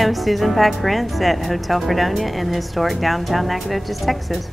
Susan Pack Reents at Hotel Fredonia in historic downtown Nacogdoches, Texas.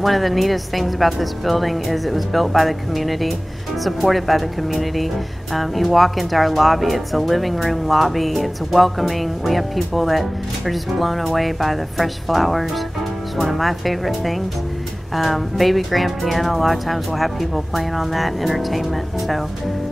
One of the neatest things about this building is it was built by the community, supported by the community. Um, you walk into our lobby, it's a living room lobby, it's welcoming. We have people that are just blown away by the fresh flowers. It's one of my favorite things. Um, baby grand piano, a lot of times we'll have people playing on that, entertainment. So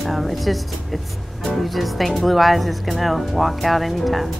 um, it's just, it's, you just think Blue Eyes is gonna walk out anytime.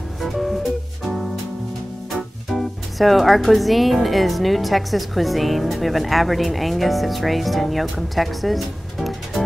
So our cuisine is new Texas cuisine. We have an Aberdeen Angus that's raised in Yoakum, Texas.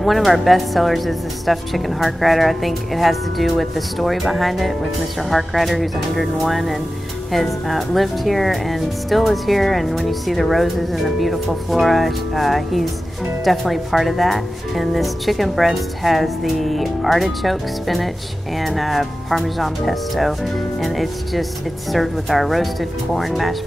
One of our best sellers is the stuffed chicken Harkrider. I think it has to do with the story behind it with Mr. Harkrider who's 101 and has uh, lived here and still is here and when you see the roses and the beautiful flora, uh, he's definitely part of that. And this chicken breast has the artichoke, spinach, and uh, Parmesan pesto. And it's just, it's served with our roasted corn, mashed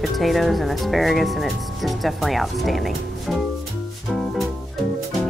potatoes, and asparagus, and it's just definitely outstanding.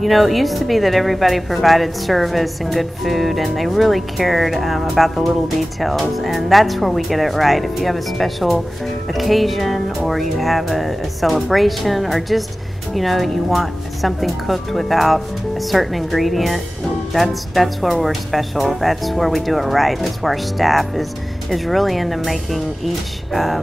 You know, it used to be that everybody provided service and good food and they really cared um, about the little details and that's where we get it right. If you have a special occasion or you have a, a celebration or just, you know, you want something cooked without a certain ingredient, that's, that's where we're special. That's where we do it right. That's where our staff is, is really into making each uh,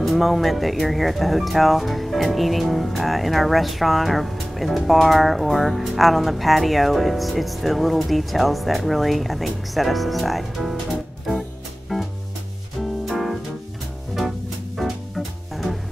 moment that you're here at the hotel and eating uh, in our restaurant or in the bar or out on the patio. It's, it's the little details that really, I think, set us aside.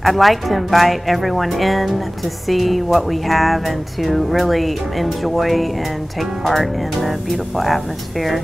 I'd like to invite everyone in to see what we have and to really enjoy and take part in the beautiful atmosphere,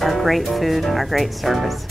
our great food and our great service.